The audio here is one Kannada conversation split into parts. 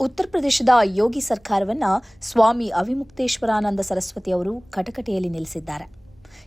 ಉತ್ತರ ಪ್ರದೇಶದ ಯೋಗಿ ಸರ್ಕಾರವನ್ನ ಸ್ವಾಮಿ ಅವಿಮುಕ್ತೇಶ್ವರಾನಂದ ಸರಸ್ವತಿ ಅವರು ಕಟಕಟೆಯಲ್ಲಿ ನಿಲ್ಲಿಸಿದ್ದಾರೆ.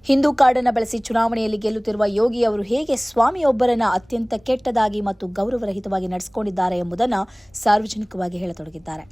ಹಿಂದೂ ಕಾರ್ಡನ್ನು ಬಳಸಿ ಚುನಾವಣೆಯಲ್ಲಿ ಗೆಲ್ಲುತ್ತಿರುವ ಯೋಗಿ ಅವರು ಹೇಗೆ ಸ್ವಾಮಿಯೊಬ್ಬರನ್ನ ಅತ್ಯಂತ ಕೆಟ್ಟದಾಗಿ ಮತ್ತು ಗೌರವರಹಿತವಾಗಿ ನಡೆಸಿಕೊಂಡಿದ್ದಾರೆ ಎಂಬುದನ್ನು ಸಾರ್ವಜನಿಕವಾಗಿ ಹೇಳತೊಡಗಿದ್ದಾರೆ.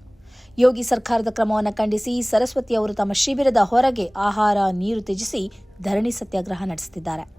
ಯೋಗಿ ಸರ್ಕಾರದ ಕ್ರಮವನ್ನು ಖಂಡಿಸಿ ಸರಸ್ವತಿ ಅವರು ತಮ್ಮ ಶಿಬಿರದ ಹೊರಗೆ ಆಹಾರ, ನೀರು ತ್ಯಜಿಸಿ ಧರಣಿ ಸತ್ಯಾಗ್ರಹ ನಡೆಸುತ್ತಿದ್ದಾರೆ.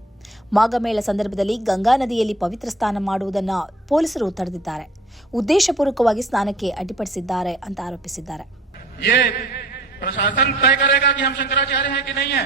ಮಾಘಮೇಳ ಸಂದರ್ಭದಲ್ಲಿ ಗಂಗಾ ನದಿಯಲ್ಲಿ ಪವಿತ್ರ ಸ್ನಾನ ಮಾಡುವುದನ್ನು ಪೊಲೀಸರು ತಡೆದಿದ್ದಾರೆ ಉದ್ದೇಶಪೂರ್ವಕವಾಗಿ ಸ್ನಾನಕ್ಕೆ ಅಡ್ಡಿಪಡಿಸಿದ್ದಾರೆ ಅಂತ ಆರೋಪಿಸಿದ್ದಾರೆ ये प्रशासन तय करेगा कि हम शंकराचार्य हैं कि नहीं है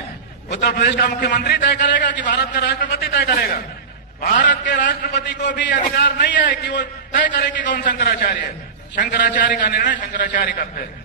उत्तर प्रदेश का मुख्यमंत्री तय करेगा कि भारत का राष्ट्रपति तय करेगा भारत के राष्ट्रपति को भी अधिकार नहीं है कि वो तय करे कि कौन शंकराचार्य है शंकराचार्य का निर्णय शंकराचार्य करते हैं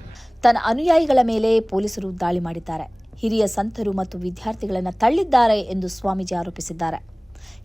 ತನ್ನ ಅನುಯಾಯಿಗಳ ಮೇಲೆ ಪೊಲೀಸರು ದಾಳಿ ಮಾಡಿದ್ದಾರೆ ಹಿರಿಯ ಸಂತರು ಮತ್ತು ವಿದ್ಯಾರ್ಥಿಗಳನ್ನು ತಳ್ಳಿದ್ದಾರೆ ಎಂದು ಸ್ವಾಮೀಜಿ ಆರೋಪಿಸಿದ್ದಾರೆ.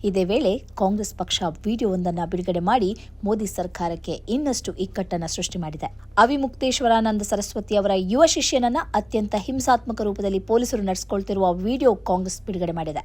ಇದೇ ವೇಳೆ ಕಾಂಗ್ರೆಸ್ ಪಕ್ಷ ವಿಡಿಯೋವೊಂದನ್ನು ಬಿಡುಗಡೆ ಮಾಡಿ ಮೋದಿ ಸರ್ಕಾರಕ್ಕೆ ಇನ್ನಷ್ಟು ಇಕ್ಕಟ್ಟನ್ನು ಸೃಷ್ಟಿ ಮಾಡಿದೆ. ಅವಿಮುಕ್ತೇಶ್ವರಾನಂದ ಸರಸ್ವತಿ ಅವರ ಯುವ ಶಿಷ್ಯನನ್ನ ಅತ್ಯಂತ ಹಿಂಸಾತ್ಮಕ ರೂಪದಲ್ಲಿ ಪೊಲೀಸರು ನಡೆಸಿಕೊಳ್ತಿರುವ ವಿಡಿಯೋ ಕಾಂಗ್ರೆಸ್ ಬಿಡುಗಡೆ ಮಾಡಿದೆ.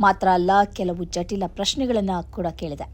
ಮಾತ್ರ ಅಲ್ಲ, ಕೆಲವು ಜಟಿಲ ಪ್ರಶ್ನೆಗಳನ್ನು ಕೂಡ ಕೇಳಿದೆ.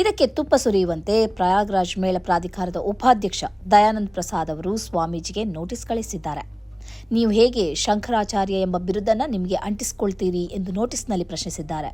ಇದಕ್ಕೆ ತುಪ್ಪ ಸುರಿಯುವಂತೆ ಪ್ರಯಾಗ್ರಾಜ್ ಮೇಳ ಪ್ರಾಧಿಕಾರದ ಉಪಾಧ್ಯಕ್ಷ ದಯಾನಂದ್ ಪ್ರಸಾದ್ ಅವರು ಸ್ವಾಮೀಜಿಗೆ ನೋಟಿಸ್ ಕಳಿಸಿದ್ದಾರೆ. ನೀವು ಹೇಗೆ ಶಂಕರಾಚಾರ್ಯ ಎಂಬ ಬಿರುದನ್ನ ನಿಮಗೆ ಅಂಟಿಸಿಕೊಳ್ತೀರಿ ಎಂದು ನೋಟಿಸ್ನಲ್ಲಿ ಪ್ರಶ್ನಿಸಿದ್ದಾರೆ.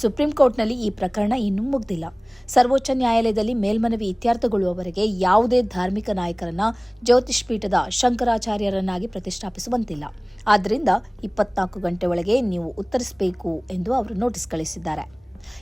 ಸುಪ್ರೀಂ ಕೋರ್ಟ್ನಲ್ಲಿ ಈ ಪ್ರಕರಣ ಇನ್ನೂ ಮುಗ್ದಿಲ್ಲ. ಸರ್ವೋಚ್ಚ ನ್ಯಾಯಾಲಯದಲ್ಲಿ ಮೇಲ್ಮನವಿ ಇತ್ಯರ್ಥಗೊಳ್ಳುವವರೆಗೆ ಯಾವುದೇ ಧಾರ್ಮಿಕ ನಾಯಕರನ್ನ ಜ್ಯೋತಿಷ್ ಪೀಠದ ಶಂಕರಾಚಾರ್ಯರನ್ನಾಗಿ ಪ್ರತಿಷ್ಠಾಪಿಸುವಂತಿಲ್ಲ. ಆದ್ದರಿಂದ ಇಪ್ಪತ್ನಾಲ್ಕು ಗಂಟೆ ಒಳಗೆ ನೀವು ಉತ್ತರಿಸಬೇಕು ಎಂದು ಅವರು ನೋಟಿಸ್ ಕಳಿಸಿದ್ದಾರೆ.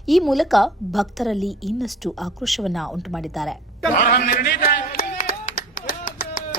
ಈ ಮೂಲಕ ಭಕ್ತರಲ್ಲಿ ಇನ್ನಷ್ಟು ಆಕ್ರೋಶವನ್ನ ಉಂಟು ಮಾಡಿದ್ದಾರೆ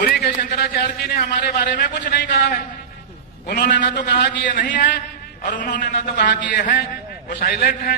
पुरी के शंकराचार्य जी ने हमारे बारे में कुछ नहीं कहा है उन्होंने न तो कहा कि ये नहीं है और उन्होंने न तो कहा कि ये है वो साइलेंट है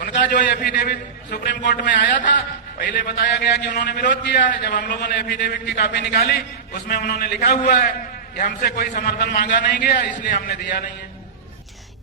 उनका जो एफिडेविट सुप्रीम कोर्ट में आया था पहले बताया गया कि उन्होंने विरोध किया है जब हम लोगों ने एफिडेविट की कॉपी निकाली उसमें उन्होंने लिखा हुआ है कि हमसे कोई समर्थन मांगा नहीं गया इसलिए हमने दिया नहीं है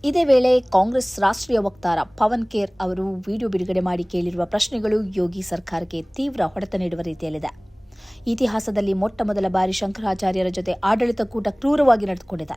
ಇದೇ ವೇಳೆ ಕಾಂಗ್ರೆಸ್ ರಾಷ್ಟ್ರೀಯ ವಕ್ತಾರ ಪವನ್ ಖೇರ್ ಅವರು ವಿಡಿಯೋ ಬಿಡುಗಡೆ ಮಾಡಿ ಕೇಳಿರುವ ಪ್ರಶ್ನೆಗಳು ಯೋಗಿ ಸರ್ಕಾರಕ್ಕೆ ತೀವ್ರ ಹೊಡೆತ ನೀಡುವ ರೀತಿಯಲ್ಲಿದೆ ಇತಿಹಾಸದಲ್ಲಿ ಮೊಟ್ಟ ಮೊದಲ ಬಾರಿ ಶಂಕರಾಚಾರ್ಯರ ಜೊತೆ ಆಡಳಿತ ಕೂಟ ಕ್ರೂರವಾಗಿ ನಡೆದುಕೊಂಡಿದೆ.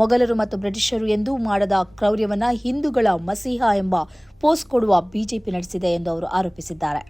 ಮೊಘಲರು ಮತ್ತು ಬ್ರಿಟಿಷರು ಎಂದೂ ಮಾಡದ ಕ್ರೌರ್ಯವನ್ನ ಹಿಂದೂಗಳ ಮಸಿಹಾ ಎಂಬ ಪೋಸ್ಟ್ ಕೊಡುವ ಬಿಜೆಪಿ ನಡೆಸಿದೆ ಎಂದು ಅವರು ಆರೋಪಿಸಿದ್ದಾರೆ.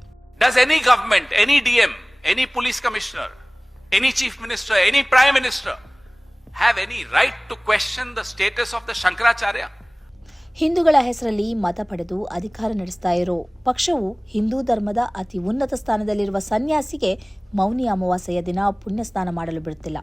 Does any government any DM any police commissioner any chief minister any prime minister have any right to question the status of the Shankaracharya ಹಿಂದೂಗಳ ಹೆಸರಲ್ಲಿ ಮತ ಪಡೆದು ಅಧಿಕಾರ ನಡೆಸ್ತಾ ಇರೋ. ಪಕ್ಷವು ಹಿಂದೂ ಧರ್ಮದ ಅತಿ ಉನ್ನತ ಸ್ಥಾನದಲ್ಲಿರುವ ಸನ್ಯಾಸಿಗೆ ಮೌನಿ ಅಮಾವಾಸ್ಯೆಯ ದಿನ ಪುಣ್ಯ ಸ್ನಾನ ಮಾಡಲು ಬಿಡುತ್ತಿಲ್ಲ.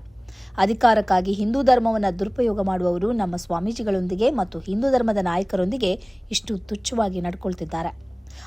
ಅಧಿಕಾರಕ್ಕಾಗಿ ಹಿಂದೂ ಧರ್ಮವನ್ನು ದುರುಪಯೋಗ ಮಾಡುವವರು ನಮ್ಮ ಸ್ವಾಮೀಜಿಗಳೊಂದಿಗೆ ಮತ್ತು ಹಿಂದೂ ಧರ್ಮದ ನಾಯಕರೊಂದಿಗೆ ಇಷ್ಟು ತುಚ್ಛವಾಗಿ ನಡ್ಕೊಳ್ತಿದ್ದಾರೆ.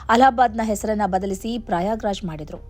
ಅಲಹಾಬಾದ್ನ ಹೆಸರನ್ನ ಬದಲಿಸಿ ಪ್ರಯಾಗ್ರಾಜ್ ಮಾಡಿದರು.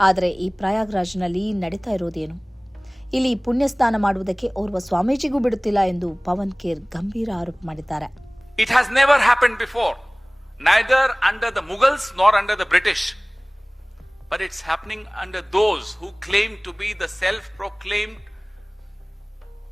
ಆದರೆ ಈ ಪ್ರಯಾಗ್ರಾಜ್ನಲ್ಲಿ ನಡೀತಾ ಇರೋದೇನು? ಇಲ್ಲಿ ಪುಣ್ಯ ಸ್ನಾನ ಮಾಡುವುದಕ್ಕೆ ಓರ್ವ ಸ್ವಾಮೀಜಿಗೂ ಬಿಡುತ್ತಿಲ್ಲ ಎಂದು ಪವನ್ ಖೇರ್ ಗಂಭೀರ ಆರೋಪ ಮಾಡಿದ್ದಾರೆ. It has never happened before, neither under the Mughals nor under the British. But it's happening under those who claim to be the self proclaimed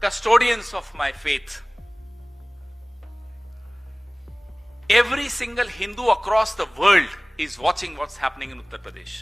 custodians of my faith. Every single Hindu across the world is watching what's happening in Uttar Pradesh.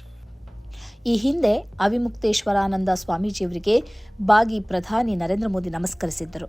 ಈ ಹಿಂದೆ ಅವಿಮುಕ್ತೇಶ್ವರಾನಂದ ಸ್ವಾಮೀಜಿಯವರಿಗೆ ಬಾಗಿ ಪ್ರಧಾನಿ ನರೇಂದ್ರ ಮೋದಿ ನಮಸ್ಕರಿಸಿದ್ದರು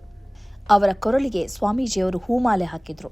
ಅವರ ಕೊರಳಿಗೆ ಸ್ವಾಮೀಜಿಯವರು ಹೂಮಾಲೆ ಹಾಕಿದ್ರು.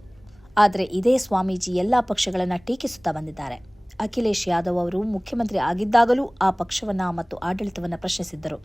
ಆದರೆ ಇದೇ ಸ್ವಾಮೀಜಿ ಎಲ್ಲಾ ಪಕ್ಷಗಳನ್ನು ಟೀಕಿಸುತ್ತಾ ಬಂದಿದ್ದಾರೆ. ಅಖಿಲೇಶ್ ಯಾದವ್ ಅವರು ಮುಖ್ಯಮಂತ್ರಿ ಆಗಿದ್ದಾಗಲೂ ಆ ಪಕ್ಷವನ್ನ ಮತ್ತು ಆಡಳಿತವನ್ನು ಪ್ರಶ್ನಿಸಿದ್ದರು.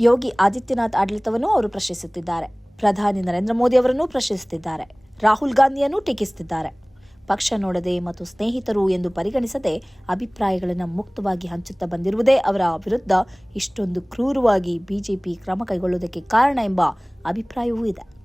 ಯೋಗಿ ಆದಿತ್ಯನಾಥ್ ಆಡಳಿತವನ್ನು ಅವರು ಪ್ರಶ್ನಿಸುತ್ತಿದ್ದಾರೆ. ಪ್ರಧಾನಿ ನರೇಂದ್ರ ಮೋದಿ ಅವರನ್ನು ಪ್ರಶ್ನಿಸುತ್ತಿದ್ದಾರೆ. ರಾಹುಲ್ ಗಾಂಧಿಯನ್ನು ಟೀಕಿಸುತ್ತಿದ್ದಾರೆ. ಪಕ್ಷ ನೋಡದೆ ಮತ್ತು ಸ್ನೇಹಿತರು ಎಂದು ಪರಿಗಣಿಸದೆ ಅಭಿಪ್ರಾಯಗಳನ್ನು ಮುಕ್ತವಾಗಿ ಹಂಚುತ್ತಾ ಬಂದಿರುವುದೇ ಅವರ ವಿರುದ್ಧ ಇಷ್ಟೊಂದು ಕ್ರೂರವಾಗಿ ಬಿಜೆಪಿ ಕ್ರಮ ಕೈಗೊಳ್ಳುವುದಕ್ಕೆ ಕಾರಣ ಎಂಬ ಅಭಿಪ್ರಾಯವೂ ಇದೆ.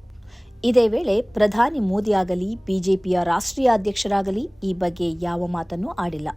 ಇದೇ ವೇಳೆ ಪ್ರಧಾನಿ ಮೋದಿಯಾಗಲಿ, ಬಿಜೆಪಿಯ ರಾಷ್ಟ್ರೀಯ ಅಧ್ಯಕ್ಷರಾಗಲಿ ಈ ಬಗ್ಗೆ ಯಾವ ಮಾತನ್ನೂ ಆಡಿಲ್ಲ.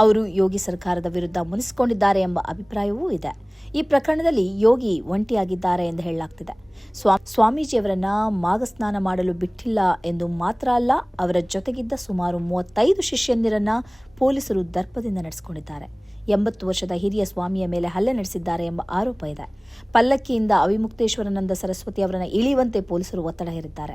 ಅವರು ಯೋಗಿ ಸರ್ಕಾರದ ವಿರುದ್ಧ ಮುನಿಸಿಕೊಂಡಿದ್ದಾರೆ ಎಂಬ ಅಭಿಪ್ರಾಯವೂ ಇದೆ. ಈ ಪ್ರಕರಣದಲ್ಲಿ ಯೋಗಿ ಒಂಟಿಯಾಗಿದ್ದಾರೆ ಎಂದು ಹೇಳಲಾಗ್ತಿದೆ. ಸ್ವಾ, ಸ್ವಾಮೀಜಿಯವರನ್ನ ಮಾಗಸ್ನಾನ ಮಾಡಲು ಬಿಟ್ಟಿಲ್ಲ ಎಂದು ಮಾತ್ರ ಅಲ್ಲ, ಅವರ ಜೊತೆಗಿದ್ದ ಸುಮಾರು ಮೂವತ್ತೈದು ಶಿಷ್ಯಂದಿರನ್ನ ಪೊಲೀಸರು ದರ್ಪದಿಂದ ನಡೆಸಿಕೊಂಡಿದ್ದಾರೆ. ಎಂಬತ್ತು ವರ್ಷದ ಹಿರಿಯ ಸ್ವಾಮಿಯ ಮೇಲೆ ಹಲ್ಲೆ ನಡೆಸಿದ್ದಾರೆ ಎಂಬ ಆರೋಪ ಇದೆ. ಪಲ್ಲಕ್ಕಿಯಿಂದ ಅವಿಮುಕ್ತೇಶ್ವರನಂದ ಸರಸ್ವತಿ ಅವರನ್ನು ಇಳಿಯುವಂತೆ ಪೊಲೀಸರು ಒತ್ತಡ ಹೇರಿದ್ದಾರೆ.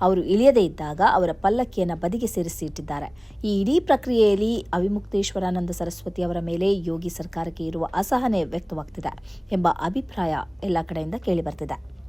ಅವರು ಇಳಿಯದೇ ಇದ್ದಾಗ ಅವರ ಪಲ್ಲಕ್ಕಿಯನ್ನು ಬದಿಗೆ ಸೇರಿಸಿ ಇಟ್ಟಿದ್ದಾರೆ ಈ ಇಡೀ ಪ್ರಕ್ರಿಯೆಯಲ್ಲಿ ಅವಿಮುಕ್ತೇಶ್ವರಾನಂದ ಸರಸ್ವತಿ ಅವರ ಮೇಲೆ ಯೋಗಿ ಸರ್ಕಾರಕ್ಕೆ ಇರುವ ಅಸಹನೆ ವ್ಯಕ್ತವಾಗ್ತಿದೆ ಎಂಬ ಅಭಿಪ್ರಾಯ ಎಲ್ಲ ಕಡೆಯಿಂದ ಕೇಳಿಬರ್ತಿದೆ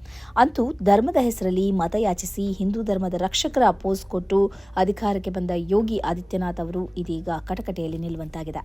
ಅಂತೂ ಧರ್ಮದ ಹೆಸರಲ್ಲಿ ಮತಯಾಚಿಸಿ ಹಿಂದೂ ಧರ್ಮದ ರಕ್ಷಕರ ಪೋಸ್ ಕೊಟ್ಟು ಅಧಿಕಾರಕ್ಕೆ ಬಂದ ಯೋಗಿ ಆದಿತ್ಯನಾಥ್ ಅವರು ಇದೀಗ ಕಟಕಟೆಯಲ್ಲಿ ನಿಲ್ಲುವಂತಾಗಿದೆ.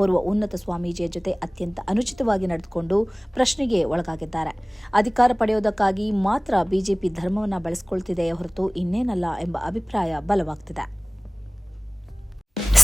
ಓರ್ವ ಉನ್ನತ ಸ್ವಾಮೀಜಿಯ ಜೊತೆ ಅತ್ಯಂತ ಅನುಚಿತವಾಗಿ ನಡೆದುಕೊಂಡು ಪ್ರಶ್ನೆಗೆ ಒಳಗಾಗಿದ್ದಾರೆ. ಅಧಿಕಾರ ಪಡೆಯೋದಕ್ಕಾಗಿ ಮಾತ್ರ ಬಿಜೆಪಿ ಧರ್ಮವನ್ನು ಬಳಸಿಕೊಳ್ತಿದೆ ಹೊರತು ಇನ್ನೇನಲ್ಲ ಎಂಬ ಅಭಿಪ್ರಾಯ ಬಲವಾಗ್ತಿದೆ.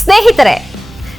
ಸ್ನೇಹಿತರೆ